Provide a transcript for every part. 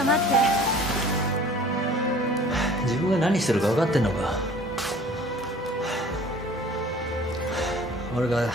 と待って。自分が何してるか分かってんのか。俺が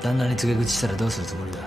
旦那に告げ口したらどうするつもりだ？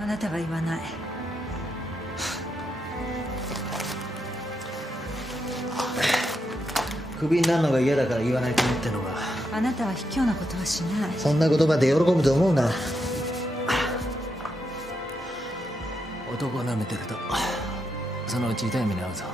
あなたは言わない。クビになるのが嫌だから言わないと思ってんのか。あなたは卑怯なことはしない。そんな言葉で喜ぶと思うな。男を舐めてるとそのうち痛い目に遭うぞ。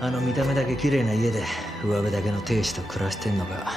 あの見た目だけ綺麗な家で上辺だけの亭主と暮らしてんのが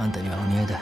あんたにはお似合いだ。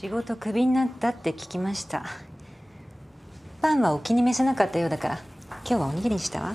仕事クビになったって聞きました。パンはお気に召せなかったようだから今日はおにぎりにしたわ。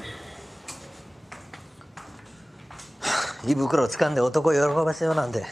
胃袋を掴んで男を喜ばせようなんて。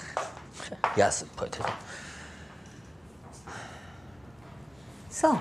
安っぽいてそう。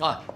おい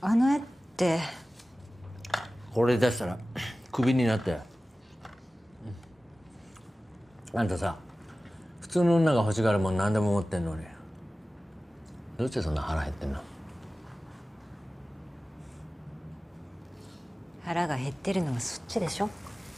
あの絵って。これ出したらクビになったよあんたさ普通の女が欲しがるもん何でも持ってんのに。どうしてそんな腹減ってんの？腹が減ってるのはそっちでしょ。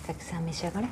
たくさん召し上がれ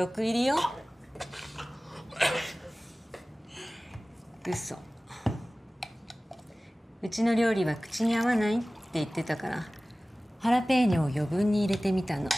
毒入りよ。嘘。うちの料理は口に合わないって言ってたからハラペーニョを余分に入れてみたの。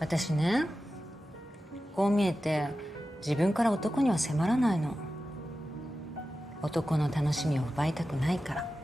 私ねこう見えて自分から男には迫らないの。男の楽しみを奪いたくないから。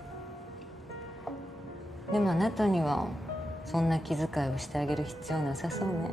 でもあなたにはそんな気遣いをしてあげる必要なさそうね。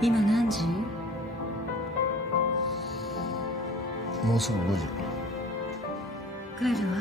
今何時？もうすぐ5時。帰るわ。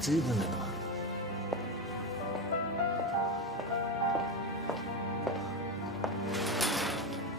随分だな。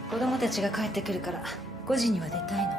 子供たちが帰ってくるから5時には出たいの。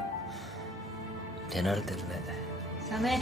手慣れてるね。冷め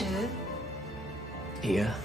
る？いや。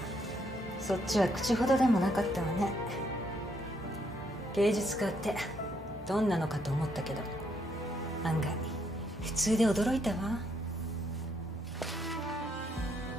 そっちは口ほどでもなかったわね芸術家ってどんなのかと思ったけど案外普通で驚いたわ。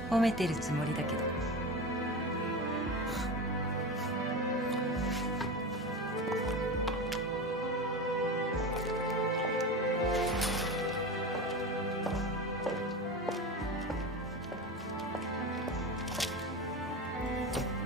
褒めてるつもりだけど。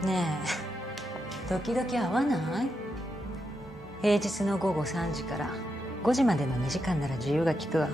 ねえ時々会わない？平日の午後3時から5時までの2時間なら自由が利くわ。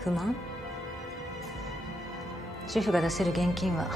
不満？主婦が出せる現金は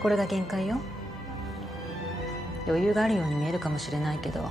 これが限界よ。余裕があるように見えるかもしれないけど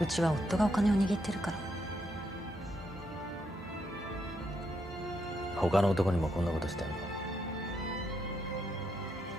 うちは夫がお金を握ってるから。他の男にもこんなことしてんの？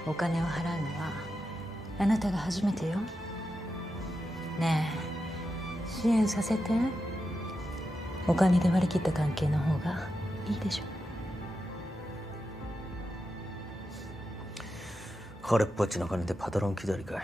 お金を払うのはあなたが初めてよねえ。支援させて。お金で割り切った関係の方がいいでしょ。これっぽっちの金でパトロン気取りかよ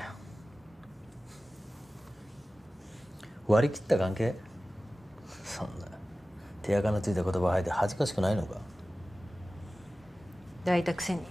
割り切った関係？そんな。手垢のついた言葉吐いて恥ずかしくないのか？抱いたくせに。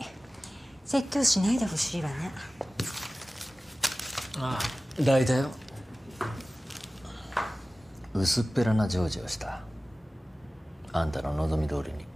説教しないでほしいわね。ああ抱いたよ薄っぺらな成就をした。あんたの望み通りに。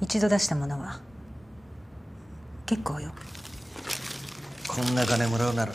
一度出したものは結構よ。こんな金もらうなら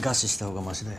餓死した方がマシだよ。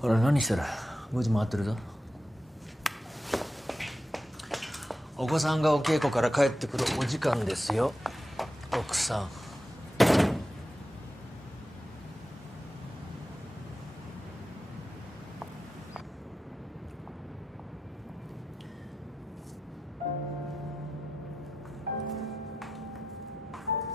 ほら何したら5時回ってるぞ。お子さんがお稽古から帰ってくるお時間ですよ奥さん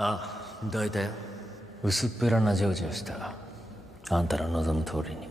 ああ抱いたよ薄っぺらな成就をした。あんたの望む通りに。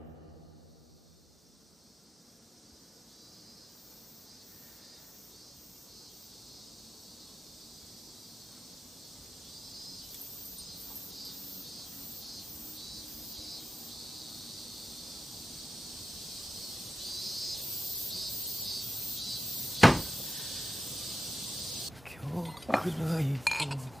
今日くらい今日くらい